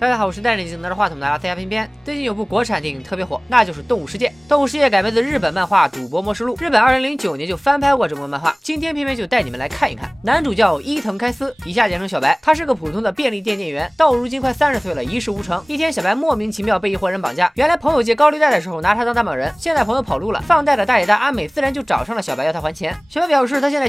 大家好，我是戴着眼镜拿着话筒的阿拉斯加偏偏。最近有部国产电影特别火，那就是《动物世界》。《动物世界》改编自日本漫画《赌博模式录》，日本2009年就翻拍过这部漫画。今天偏偏就带你们来看一看。男主叫伊藤开司，以下简称小白。他是个普通的便利店店员，到如今快三十岁了，一事无成。一天，小白莫名其妙被一伙人绑架。原来朋友借高利贷的时候拿他当担保人，现在朋友跑路了，放贷的大爷大阿美自然就找上了小白要他还钱。小白表示他现在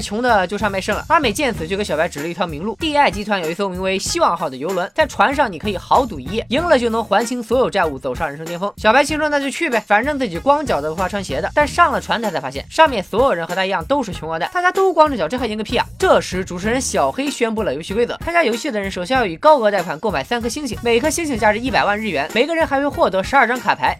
穷的就差卖肾了。阿美见此就给小白指了一条明路。地爱集团有一艘名为希望号的游轮，在船上你可以毫豪赌一夜，赢了。就能还清所有债务，走上人生巅峰。小白心说那就去呗，反正自己光脚的不怕穿鞋的。但上了船，他才发现上面所有人和他一样都是穷二代，大家都光着脚，这还赢个屁啊！这时主持人小黑宣布了游戏规则：参加游戏的人首先要以高额贷款购买三颗星星，每颗星星价值一百万日元。每个人还会获得十二张卡牌，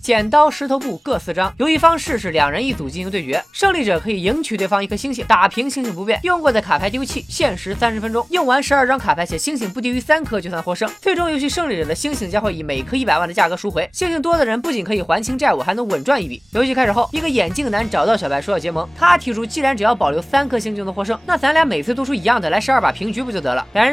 剪刀石头布各四张。游戏方式是两人一组进行对决，胜利者可以赢取对方一颗星星，打平星星不变。用过的卡牌丢弃，限时三十分钟。用完十二张卡牌且星星不低于三颗就算获胜。最终游戏胜利者的星星将会以每颗一百万的价格赎回，星星多的人不仅可以还清债务，还能稳赚一笔。游戏开始后，一个眼镜男找到小白说要结盟，他提出既然只要保留三颗星就能获胜，那咱俩每次都出一样的，来十二把平局不就得了？两人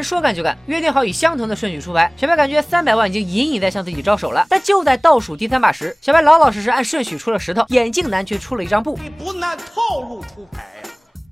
说干就干，约定好以相同的顺序出牌。小白感觉三百万已经隐隐在向自己招手了，但就在倒数第三把时，小白老老实实按顺序出了石头，眼镜男却出了一张布。你不按套路出牌？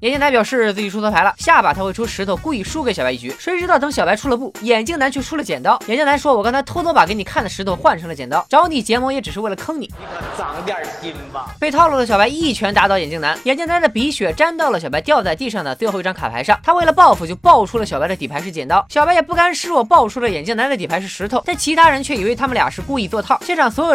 眼镜男表示自己出错牌了，下把他会出石头，故意输给小白一局。谁知道等小白出了布，眼镜男却出了剪刀。眼镜男说：“我刚才偷偷把给你看的石头换成了剪刀，找你结盟也只是为了坑你。”你可长点心吧！被套路的小白一拳打倒眼镜男，眼镜男的鼻血沾到了小白掉在地上的最后一张卡牌上。他为了报复，就爆出了小白的底牌是剪刀。小白也不甘示弱，爆出了眼镜男的底牌是石头。但其他人却以为他们俩是故意做套，现场所有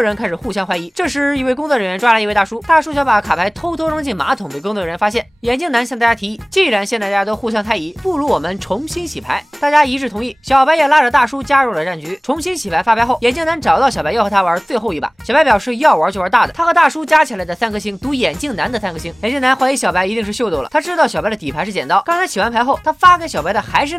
人开始互相怀疑。这时，一位工作人员抓来一位大叔，大叔想把卡牌偷偷扔进马桶，被工作人员发现。眼镜男向大家提议，既然现在大家都互相猜疑，不如我们重新洗牌。大家一致同意，小白也拉着大叔加入了战局。重新洗牌发牌后，眼镜男找到小白要和他玩最后一把。小白表示要玩就玩大的，他和大叔加起来的三颗星赌眼镜男的三颗星。眼镜男怀疑小白一定是秀逗了，他知道小白的底牌是剪刀。刚才洗完牌后，他发给小白的还是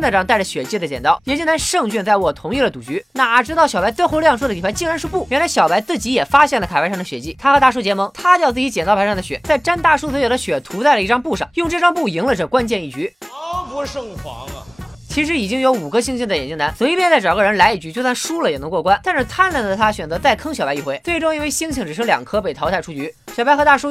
那张带着血迹的剪刀。眼镜男胜券在握，同意了赌局。哪知道小白最后亮出的底牌竟然是布，原来小白自己也发现了卡牌上的血迹。他和大叔结盟，擦掉自己剪刀牌上的血，再沾大叔嘴角的血涂在了一张布上，用这张布赢了这关键一局。防不胜防啊！其实已经有五颗星星的眼镜男，随便再找个人来一局，就算输了也能过关。但是贪婪的他选择再坑小白一回，最终因为星星只剩两颗被淘汰出局。小白和大叔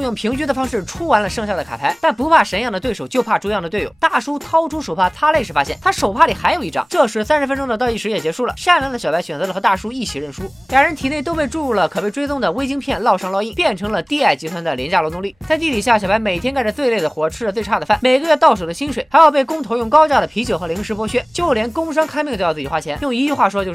用平局的方式出完了剩下的卡牌，但不怕神一样的对手，就怕猪一样的队友。大叔掏出手帕擦泪时，发现他手帕里还有一张。这时三十分钟的倒计时也结束了，善良的小白选择了和大叔一起认输。两人体内都被注入了可被追踪的微晶片，烙上烙印，变成了地爱集团的廉价劳动力。在地底下，小白每天干着最累的活，吃着最差的饭，每个月到手的薪水还要被工头用高价的啤酒和零食剥削，就连工伤看病都要自己花钱。用一句话说就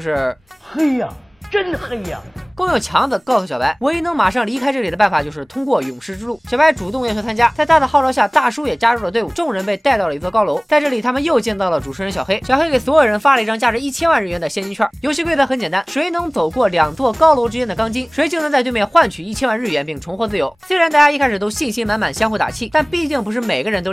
是黑呀，真黑呀！工友强子告诉小白，唯一能马上离开这里的办法就是通过勇士之路。小白主动要求参加，在他的号召下，大叔也加入了队伍。众人被带到了一座高楼，在这里他们又见到了主持人小黑。小黑给所有人发了一张价值一千万日元的现金券。游戏规则很简单，谁能走过两座高楼之间的钢筋，谁就能在对面换取一千万日元并重获自由。虽然大家一开始都信心满满，相互打气，但毕竟不是每个人都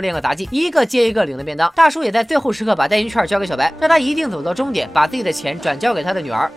练过杂技，一个接一个领的便当。大叔也在最后时刻把代金券交给小白，让他一定走到终点，把自己的钱转交给他的女儿。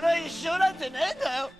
の一生なんてねえんだよ。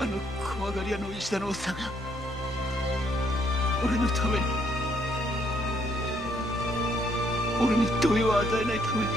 あの怖がり屋の石田のおっさんが俺のために。俺に問いを与えないために。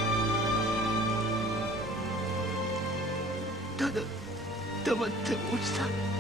ただ黙っておじさん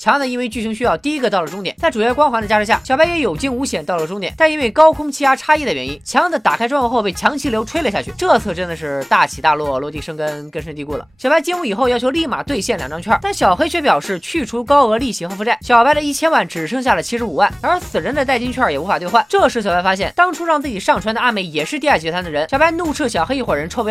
强子因为剧情需要，第一个到了终点，在主角光环的加持下，小白也有惊无险到了终点。但因为高空气压差异的原因，强子打开窗户后被强气流吹了下去。这次真的是大起大落，落地生根，根深蒂固了。小白进屋以后要求立马兑现两张券，但小黑却表示去除高额利息和负债，小白的一千万只剩下了七十五万，而死人的代金券也无法兑换。这时小白发现，当初让自己上船的阿美也是第二集团的人。小白怒斥小黑一伙人臭不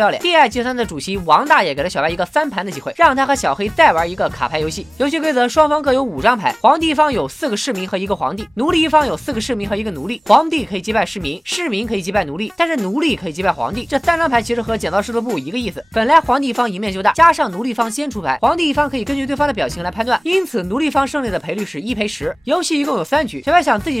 要脸。第二集团的主席王大爷给了小白一个翻盘的机会，让他和小黑再玩一个卡牌游戏。游戏规则：双方各有。有五张牌，皇帝一方有四个市民和一个皇帝，奴隶一方有四个市民和一个奴隶。皇帝可以击败市民，市民可以击败奴隶，但是奴隶可以击败皇帝。这三张牌其实和剪刀石头布一个意思。本来皇帝一方赢面就大，加上奴隶方先出牌，皇帝一方可以根据对方的表情来判断，因此奴隶方胜利的赔率是一赔十。游戏一共有三局，小白想自己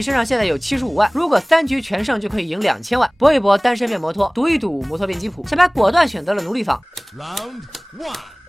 身上现在有七十五万，如果三局全胜就可以赢两千万。搏一搏，单身变摩托，赌一赌，摩托变吉普。小白果断选择了奴隶方。Round one.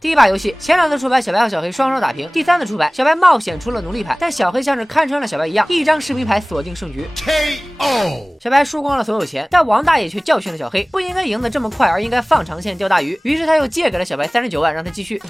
第一把游戏，前两次出牌，小白和小黑双双打平。第三次出牌，小白冒险出了奴隶牌，但小黑像是看穿了小白一样，一张士兵牌锁定胜局。KO。小白输光了所有钱，但王大爷却教训了小黑，不应该赢得这么快，而应该放长线钓大鱼。于是他又借给了小白三十九万，让他继续。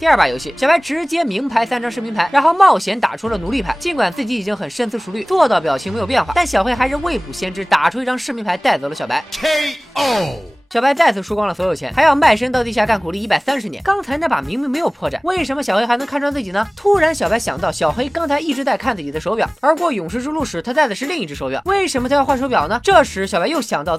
第二把游戏，小白直接明牌三张市民牌，然后冒险打出了奴隶牌。尽管自己已经很深思熟虑，做到表情没有变化，但小黑还是未卜先知，打出一张市民牌带走了小白。KO。小白再次输光了所有钱，还要卖身到地下干苦力一百三十年。刚才那把明明没有破绽，为什么小黑还能看穿自己呢？突然，小白想到小黑刚才一直在看自己的手表，而过勇士之路时他戴的是另一只手表，为什么他要换手表呢？这时，小白又想到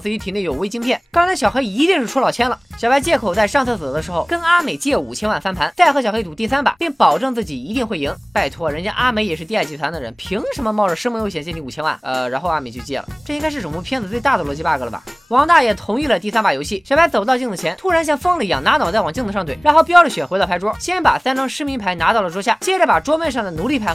自己体内有微晶片，刚才小黑一定是出老千了。小白借口在上厕所的时候跟阿美借五千万翻盘，再和小黑赌第三把，并保证自己一定会赢。拜托，人家阿美也是第二集团的人，凭什么冒着生命危险借你五千万？呃，然后阿美就借了，这应该是整部片子最大的逻辑 bug 了吧？王大爷同意了第三把游戏，小白走到镜子前，突然像疯了一样拿脑袋往镜子上怼，然后飙着血回到牌桌，先把三张市民牌拿到了桌下，接着把桌面上的奴隶牌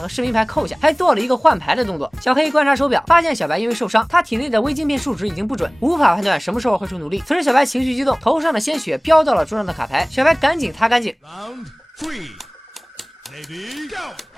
和市民牌扣下，还做了一个换牌的动作。小黑观察手表，发现小白因为受伤，他体内的微晶片数值已经不准，无法判断什么时候会出奴隶。此时小白情绪激动，头上的鲜血飙到了桌上的卡牌，小白赶紧擦干净。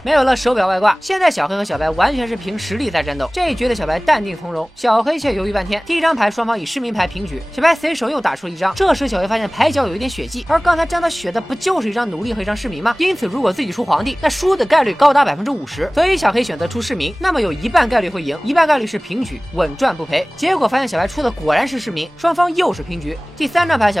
没有了手表外挂，现在小黑和小白完全是凭实力在战斗。这一局的小白淡定从容，小黑却犹豫半天。第一张牌双方以市民牌平局，小白随手又打出了一张。这时小黑发现牌角有一点血迹，而刚才沾到血的不就是一张奴隶和一张市民吗？因此如果自己出皇帝，那输的概率高达百分之五十。所以小黑选择出市民，那么有一半概率会赢，一半概率是平局，稳赚不赔。结果发现小白出的果然是市民，双方又是平局。第三张牌小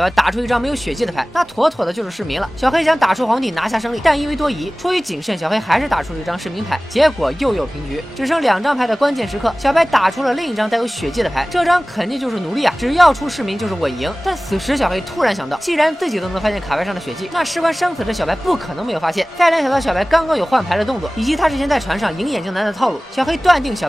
白打出一张没有血迹的牌，那妥妥的就是市民了。小黑想打出皇帝拿下胜利，但因为多疑，出于谨慎，小黑还是打出了一张市民。牌，结果又有平局，只剩两张牌的关键时刻，小白打出了另一张带有血迹的牌，这张肯定就是奴隶啊！只要出市民就是稳赢。但此时小黑突然想到，既然自己都能发现卡牌上的血迹，那事关生死的小白不可能没有发现。再联想到小白刚刚有换牌的动作，以及他之前在船上赢眼镜男的套路，小黑断定小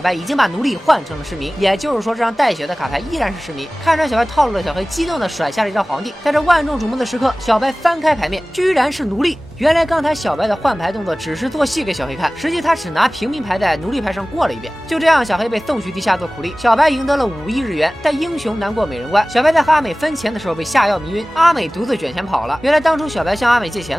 白已经把奴隶换成了市民，也就是说这张带血的卡牌依然是市民。看穿小白套路的小黑激动的甩下了一张皇帝，在这万众瞩目的时刻，小白翻开牌面，居然是奴隶。原来刚才小白的换牌动作只是做戏给小黑看，实际他只拿平民牌在奴隶牌上过了一遍。就这样，小黑被送去地下做苦力，小白赢得了五亿日元。但英雄难过美人关，小白在和阿美分钱的时候被下药迷晕，阿美独自卷钱跑了。原来当初小白向阿美借钱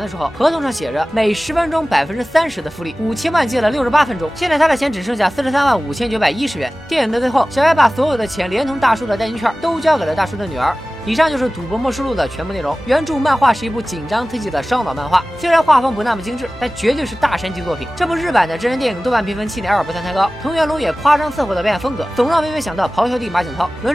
的时候，合同上写着每十分钟百分之三十的复利，五千万借了六十八分钟，现在他的钱只剩下四十三万五千九百一十元。电影的最后，小白把所有的钱连同大叔的代金券都交给了大叔的女儿。以上就是《赌博默示录》的全部内容。原著漫画是一部紧张刺激的烧脑漫画，虽然画风不那么精致，但绝对是大神级作品。这部日版的真人电影豆瓣评分七点二，不算太高。藤原龙也夸张测绘的表演风格，总让微微想到咆哮帝马景涛。轮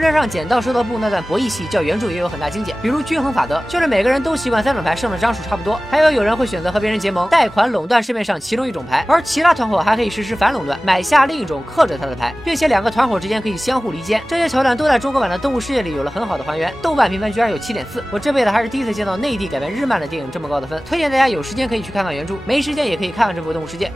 战上剪刀石头布那段博弈戏，较原著也有很大精简。比如均衡法则，就是每个人都习惯三种牌胜的张数差不多。还有有人会选择和别人结盟，贷款垄断市面上其中一种牌，而其他团伙还可以实施反垄断，买下另一种克制他的牌，并且两个团伙之间可以相互离间。这些桥段都在中国版的《动物世界》里有了很好的还原。豆瓣评分居然有七点。四，我这辈子还是第一次见到内地改编日漫的电影这么高的分，推荐大家有时间可以去看看原著，没时间也可以看看这部《动物世界》。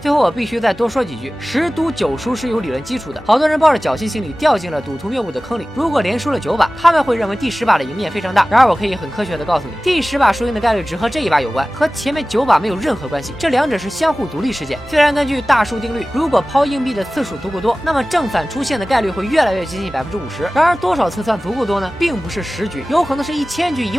最后我必须再多说几句，十赌九输是有理论基础的，好多人抱着侥幸心理掉进了赌徒谬误的坑里。如果连输了九把，他们会认为第十把的赢面非常大。然而我可以很科学的告诉你，第十把输赢的概率只和这一把有关，和前面九把没有任何关系，这两者是相互独立事件。虽然根据大数定律，如果抛硬币的次数足够多，那么正反出现的概率会越来越接近百分之五十。然而多少次算足够多呢？并不是十局，有可能是一千局、一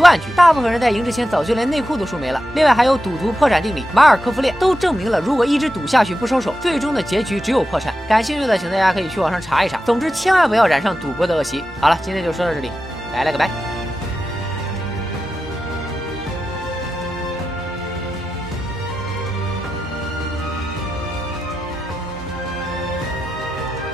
万局。大部分人在赢之前早就连内裤都输没了。另外还有赌徒破产定理、马尔科夫链，都证明了如果一直赌下去不收手，最终的结局只有破产。感兴趣的，请大家可以去网上查一查。总之，千万不要染上赌博的恶习。好了，今天就说到这里，拜了个拜。